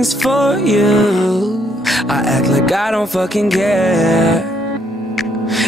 feelings for you. I act like I don't fucking care.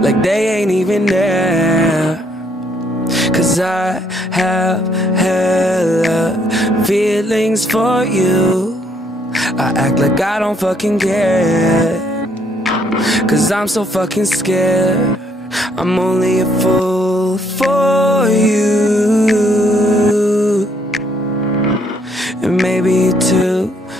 Like they ain't even there. Cause I have hella feelings for you. I act like I don't fucking care. Cause I'm so fucking scared. I'm only a fool for you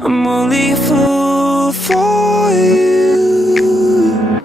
I'm only a fool for you.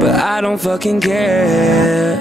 But I don't fucking care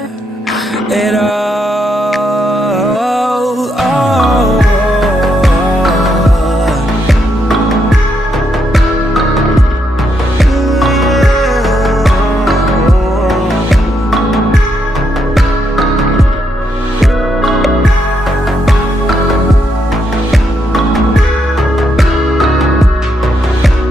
at all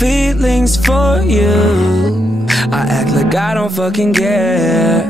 feelings for you. I act like I don't fucking care.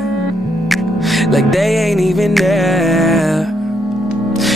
Like they ain't even there.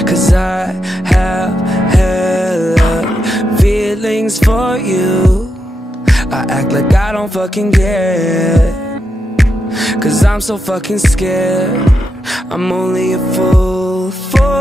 Cause I have hella feelings for you. I act like I don't fucking care. Cause I'm so fucking scared. I'm only a fool for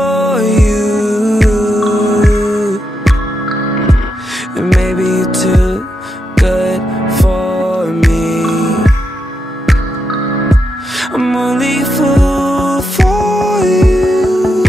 I'm only a fool for you.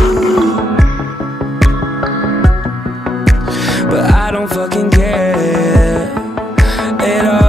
But I don't fucking care at all.